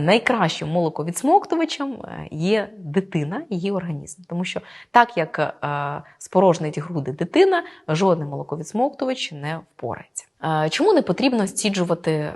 Найкращим молоковідсмоктувачем е, є дитина, її організм. Тому що так як е, спорожнить груди дитина, жодний молоковідсмоктувач не впорається. Е, Чому не потрібно стіджувати е,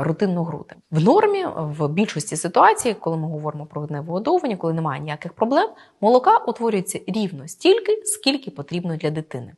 рутинно груди? В нормі, в більшості ситуацій, коли ми говоримо про грудне вигодовування, коли немає ніяких проблем, молока утворюється рівно стільки, скільки потрібно для дитини.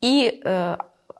І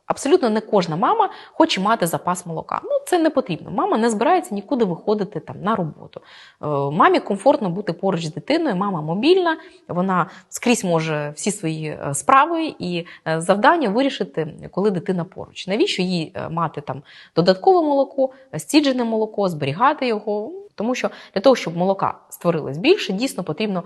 Абсолютно не кожна мама хоче мати запас молока. Ну це не потрібно. Мама не збирається нікуди виходити там на роботу. Е, Мамі комфортно бути поруч з дитиною. Мама мобільна, вона скрізь може всі свої е, справи і е, завдання вирішити, коли дитина поруч. Навіщо їй мати там додаткове молоко, стіджене молоко, зберігати його? Тому що для того, щоб молока створилось більше, дійсно потрібно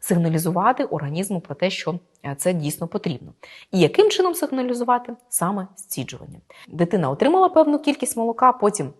сигналізувати організму про те, що е, це дійсно потрібно. І яким чином сигналізувати? Саме стіджування. Дитина отримала певну кількість молока, потім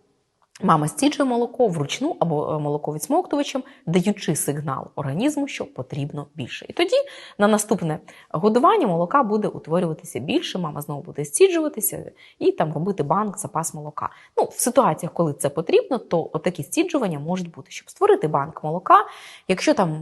мама стіджує молоко вручну або е, молоковідсмоктувачем, даючи сигнал організму, що потрібно більше. І тоді на наступне годування молока буде утворюватися більше, мама знову буде стіджуватися і там робити банк, запас молока. Ну, в ситуаціях, коли це потрібно, то отакі стіджування можуть бути, щоб створити банк молока. Якщо там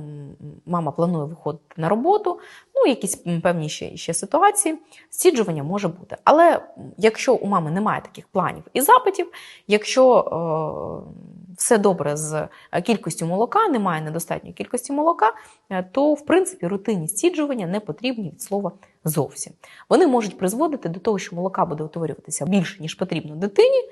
мама планує виходити на роботу, якісь певні ще, ще ситуації, стіджування може бути. Але якщо у мами немає таких планів і запитів, якщо е, все добре з е, кількістю молока, немає недостатньої кількості молока, е, то в принципі рутинні стіджування не потрібні від слова зовсім. Вони можуть призводити до того, що молока буде утворюватися більше, ніж потрібно дитині,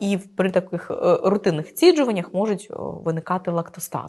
і при таких е, рутинних стіджуваннях можуть виникати лактостази.